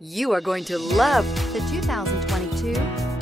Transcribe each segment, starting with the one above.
You are going to love the 2022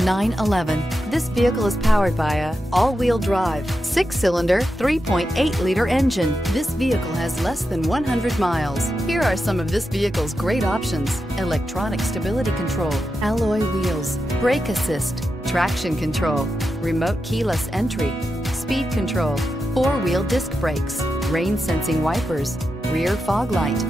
911. This vehicle is powered by a all-wheel drive, six-cylinder, 3.8-liter engine. This vehicle has less than 100 miles. Here are some of this vehicle's great options. Electronic stability control, alloy wheels, brake assist, traction control, remote keyless entry, speed control, four-wheel disc brakes, rain sensing wipers, rear fog light,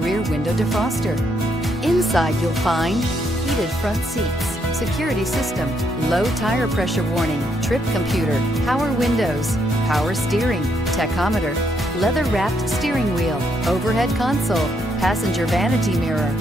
rear window defroster. Inside you'll find heated front seats, security system, low tire pressure warning, trip computer, power windows, power steering, tachometer, leather wrapped steering wheel, overhead console, passenger vanity mirror,